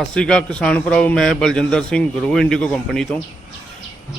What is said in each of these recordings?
ਸਤਿ ਸ੍ਰੀ ਅਕਾਲ ਕਿਸਾਨ ਭਰਾਓ ਮੈਂ Baljinder Singh Grow Indigo company ਤੋਂ।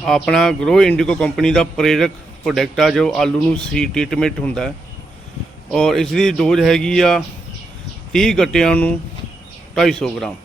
ਆਪਣਾ ਗਰੋ ਇੰਡੀਗੋ ਕੰਪਨੀ ਦਾ ਪ੍ਰੇਰਕ ਪ੍ਰੋਡਕਟ ਆ, ਜੋ ਆਲੂ ਨੂੰ ਸੀ ਟ੍ਰੀਟਮੈਂਟ ਹੁੰਦਾ ਹੈ। ਔਰ ਇਸ ਦੀ ਡੋਜ਼ ਹੈਗੀ ਆ 30 ਗੱਟਿਆਂ ਨੂੰ 250 ਗ੍ਰਾਮ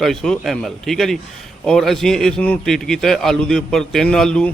250 ml ਠੀਕ ਹੈ ਜੀ? ਔਰ ਅਸੀਂ ਇਸ ਨੂੰ ਟ੍ਰੀਟ ਕੀਤਾ ਆਲੂ ਦੇ ਉੱਪਰ ਤਿੰਨ ਆਲੂ,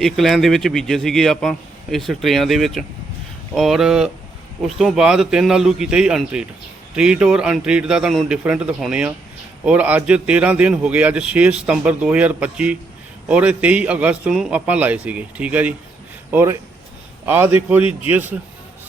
ਇੱਕ ਲਾਈਨ ਦੇ ਵਿੱਚ ਬੀਜੇ ਸੀਗੇ ਆਪਾਂ, ਇਸ ਟਰੇਆਂ ਦੇ ਵਿੱਚ। ਔਰ ਉਸ ਤੋਂ ਬਾਅਦ ਤਿੰਨ ਆਲੂ ਕੀਤੇ ਹੀ ਅਨਟ੍ਰੀਟ ਟ੍ਰੀਟ ਔਰ ਅਨਟ੍ਰੀਟ ਦਾ ਤੁਹਾਨੂੰ ਡਿਫਰੈਂਟ ਦਿਖਾਉਣੇ ਆ। ਔਰ ਅੱਜ 13 ਦਿਨ ਹੋ ਗਏ, ਅੱਜ 6 ਸਤੰਬਰ 2025 ਔਰ ਇਹ 23 ਅਗਸਤ ਨੂੰ ਆਪਾਂ ਲਾਏ ਸੀਗੇ, ਠੀਕ ਹੈ ਜੀ। ਔਰ ਆਹ ਦੇਖੋ ਜੀ, ਜਿਸ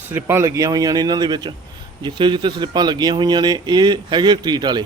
ਸਲਿੱਪਾਂ ਲੱਗੀਆਂ ਹੋਈਆਂ ਨੇ ਇਹਨਾਂ ਦੇ ਵਿੱਚ, ਜਿੱਥੇ ਜਿੱਥੇ ਸਲਿੱਪਾਂ ਲੱਗੀਆਂ ਹੋਈਆਂ ਨੇ, ਇਹ ਹੈਗੇ ਟ੍ਰੀਟ ਵਾਲੇ।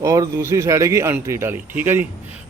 ਔਰ ਦੂਸਰੀ ਸਾਈਡ ਹੈਗੀ ਅਨਟ੍ਰੀਟ ਵਾਲੀ, ਠੀਕ ਹੈ ਜੀ।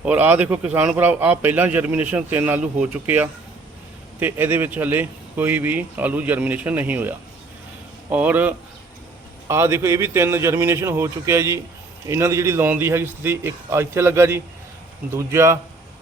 ਔਰ ਆਹ ਦੇਖੋ ਕਿਸਾਨ ਭਰਾ ਆਹ ਪਹਿਲਾਂ ਜਰਮੀਨੇਸ਼ਨ ਤਿੰਨ ਆਲੂ ਹੋ ਚੁੱਕੇ ਆ, ਤੇ ਇਹਦੇ ਵਿੱਚ ਹਲੇ ਕੋਈ ਵੀ ਆਲੂ ਜਰਮੀਨੇਸ਼ਨ ਨਹੀਂ ਹੋਇਆ। ਔਰ ਆਹ ਦੇਖੋ, ਇਹ ਵੀ ਤਿੰਨ ਜਰਮੀਨੇਸ਼ਨ ਹੋ ਚੁੱਕਿਆ ਜੀ। ਇਹਨਾਂ ਦੀ ਜਿਹੜੀ ਲਾਉਣ ਦੀ ਹੈਗੀ ਸਥਿਤੀ, ਇੱਕ ਆਹ ਇੱਥੇ ਲੱਗਾ ਜੀ, ਦੂਜਾ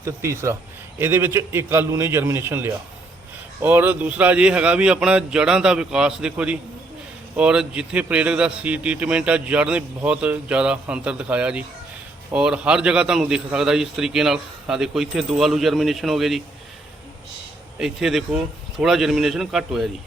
ਤੇ ਤੀਸਰਾ। ਇਹਦੇ ਵਿੱਚ ਇੱਕ ਆਲੂ ਨੇ ਜਰਮੀਨੇਸ਼ਨ ਲਿਆ। ਔਰ ਦੂਸਰਾ ਇਹ ਹੈਗਾ ਵੀ ਆਪਣਾ ਜੜਾਂ ਦਾ ਵਿਕਾਸ ਦੇਖੋ ਜੀ। ਔਰ ਜਿੱਥੇ ਪ੍ਰੇਰਕ ਦਾ ਸੀ ਟ੍ਰੀਟਮੈਂਟ ਆ, ਜੜ ਨੇ ਬਹੁਤ ਜ਼ਿਆਦਾ ਅੰਤਰ ਦਿਖਾਇਆ ਜੀ। ਔਰ ਹਰ ਜਗ੍ਹਾ ਤੁਹਾਨੂੰ ਦਿਖ ਸਕਦਾ ਜੀ ਇਸ ਤਰੀਕੇ ਨਾਲ। ਆ ਦੇਖੋ, ਇੱਥੇ ਦੋ ਆਲੂ ਜਰਮੀਨੇਸ਼ਨ ਹੋ ਗਏ ਜੀ। ਇੱਥੇ ਦੇਖੋ ਥੋੜਾ ਜਰਮੀਨੇਸ਼ਨ ਘੱਟ ਹੋਇਆ ਜੀ।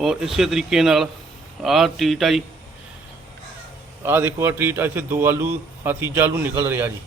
ਔਰ ਇਸੇ ਤਰੀਕੇ ਨਾਲ ਆਹ ਟੀਟ ਆ ਜੀ। ਆਹ ਦੇਖੋ ਆ ਟੀਟ ਆ ਇੱਥੇ ਦੋ ਆਲੂ ਆ ਤੀਜਾ ਆਲੂ ਨਿਕਲ ਰਿਹਾ ਜੀ।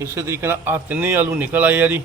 ਇਸੇ ਤਰੀਕੇ ਨਾਲ ਆ ਤਿੰਨੇ ਆਲੂ ਨਿਕਲ ਆਏ ਆ ਜੀ,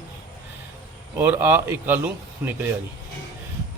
ਔਰ ਆ ਇੱਕ ਆਲੂ ਨਿਕਲਿਆ ਜੀ।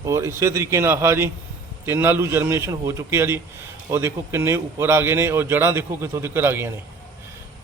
ਔਰ ਇਸੇ ਤਰੀਕੇ ਨਾਲ ਆਹ ਜੀ, ਤਿੰਨ ਆਲੂ ਜਰਮੀਨੇਸ਼ਨ ਹੋ ਚੁੱਕੇ ਆ ਜੀ। ਔਰ ਦੇਖੋ ਕਿੰਨੇ ਉੱਪਰ ਆ ਗਏ ਨੇ, ਔਰ ਜੜਾਂ ਦੇਖੋ ਕਿੱਥੋਂ ਤੱਕ ਆ ਗਈਆਂ ਨੇ।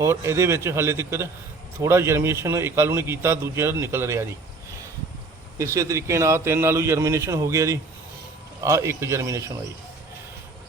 ਔਰ ਇਹਦੇ ਵਿੱਚ ਹਲੇ ਤੱਕ ਥੋੜਾ ਜਰਮੀਨੇਸ਼ਨ ਇੱਕ ਆਲੂ ਨੇ ਕੀਤਾ, ਦੂਜੇ ਨਿਕਲ ਰਿਹਾ ਜੀ। ਇਸੇ ਤਰੀਕੇ ਨਾਲ ਤਿੰਨ ਆਲੂ ਜਰਮੀਨੇਸ਼ਨ ਹੋ ਗਿਆ ਜੀ। ਆ ਇੱਕ ਜਰਮੀਨੇਸ਼ਨ ਆਈ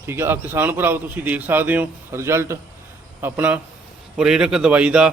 ਠੀਕ ਹੈ ਆ ਕਿਸਾਨ ਭਰਾਓ ਤੁਸੀਂ ਦੇਖ ਸਕਦੇ ਹੋ ਰਿਜ਼ਲਟ ਆਪਣਾ ਪ੍ਰੇਰਕ ਦਵਾਈ ਦਾ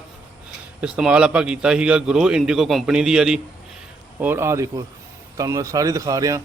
ਇਸਤੇਮਾਲ ਆਪਾਂ ਕੀਤਾ ਸੀਗਾ ਗਰੋ ਇੰਡੀਗੋ ਕੰਪਨੀ ਦੀ ਆ ਜੀ। ਔਰ ਆ ਦੇਖੋ, ਤੁਹਾਨੂੰ ਮੈਂ ਸਾਰੇ ਦਿਖਾ ਰਿਹਾ,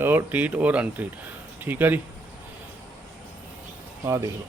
ਔਰ ਟ੍ਰੀਟ ਔਰ ਅਨਟ੍ਰੀਟ ਠੀਕ ਹੈ ਜੀ। ਆ ਦੇਖ ਲਓ,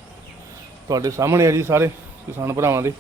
ਤੁਹਾਡੇ ਸਾਹਮਣੇ ਆ ਜੀ ਸਾਰੇ ਕਿਸਾਨ ਭਰਾਵਾਂ ਦੇ।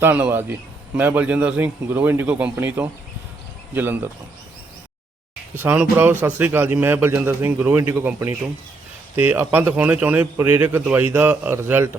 ਧੰਨਵਾਦ ਜੀ। ਮੈਂ Baljinder Singh Grow Indigo company ਤੋਂ, ਜਲੰਧਰ ਤੋਂ। ਕਿਸਾਨ ਭਰਾਓ ਸਤਿ ਸ੍ਰੀ ਅਕਾਲ ਜੀ। ਮੈਂ Baljinder Singh Grow Indigo company ਤੋਂ। ਤੇ ਆਪਾਂ ਦਿਖਾਉਣੇ ਚਾਹੁੰਦੇ ਪ੍ਰੇਰਕ ਦਵਾਈ ਦਾ ਰਿਜ਼ਲਟ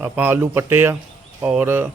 ਆਪਾਂ ਆਲੂ ਪੱਟੇ ਆ ਔਰ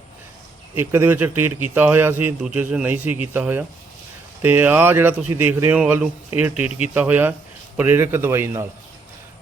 ਇੱਕ ਦੇ ਵਿੱਚ ਟ੍ਰੀਟ ਕੀਤਾ ਹੋਇਆ ਸੀ, ਦੂਜੇ 'ਚ ਨਹੀਂ ਸੀ ਕੀਤਾ ਹੋਇਆ। ਤੇ ਆਹ ਜਿਹੜਾ ਤੁਸੀਂ ਦੇਖ ਰਹੇ ਹੋ ਆਲੂ, ਇਹ ਟ੍ਰੀਟ ਕੀਤਾ ਹੋਇਆ ਪ੍ਰੇਰਕ ਦਵਾਈ ਨਾਲ।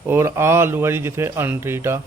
ਔਰ ਆਹ ਆਲੂ ਆ ਜੀ ਜਿੱਥੇ ਅਨਟ੍ਰੀਟ ਆ।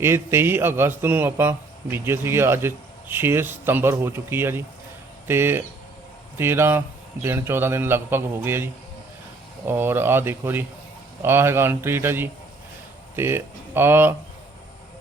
ਇਹ 23 ਅਗਸਤ ਨੂੰ ਆਪਾਂ ਬੀਜੇ ਸੀਗੇ, ਅੱਜ 6 ਸਤੰਬਰ ਹੋ ਚੁੱਕੀ ਆ ਜੀ। ਤੇ 13 ਦਿਨ 14 ਦਿਨ ਲਗਭਗ ਹੋ ਗਏ ਆ ਜੀ। ਔਰ ਆਹ ਦੇਖੋ ਜੀ ਆਹ ਹੈਗਾ ਅਨਟ੍ਰੀਟ ਹੈ ਜੀ ਤੇ ਆਹ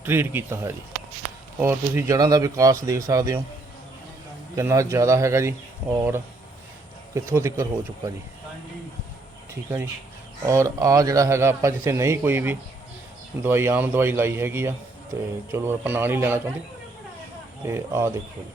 ਟ੍ਰੀਟ ਕੀਤਾ ਹੋਇਆ ਜੀ। ਔਰ ਤੁਸੀਂ ਜੜਾਂ ਦਾ ਵਿਕਾਸ ਦੇਖ ਸਕਦੇ ਹੋ। ਕਿੰਨਾ ਜ਼ਿਆਦਾ ਹੈਗਾ ਜੀ ਔਰ ਕਿੱਥੋਂ ਤੱਕ ਹੋ ਚੁੱਕਾ ਜੀ। ਠੀਕ ਹੈ ਜੀ। ਔਰ ਆ ਜਿਹੜਾ ਹੈਗਾ ਆਪਾਂ ਜਿੱਥੇ ਨਹੀਂ ਕੋਈ ਵੀ ਦਵਾਈ, ਆਮ ਦਵਾਈ ਲਾਈ ਹੈਗੀ ਆ, ਤੇ ਚਲੋ ਆਪਾਂ ਨਾਂ ਨਹੀਂ ਲੈਣਾ ਚਾਹੁੰਦੇ। ਤੇ ਆਹ ਦੇਖੋ ਜੀ।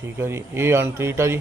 ਠੀਕ ਹੈ ਜੀ। ਇਹ ਅਨਟ੍ਰੀਟ ਆ ਜੀ।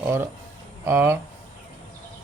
ਔਰ ਆ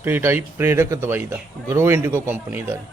ਟ੍ਰੀਟ ਆਈ ਪ੍ਰੇਰਕ ਦਵਾਈ ਦਾ ਗਰੋ ਇੰਡੀਗੋ ਕੰਪਨੀ ਦਾ ਜੀ।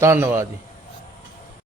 ਧੰਨਵਾਦ ਜੀ।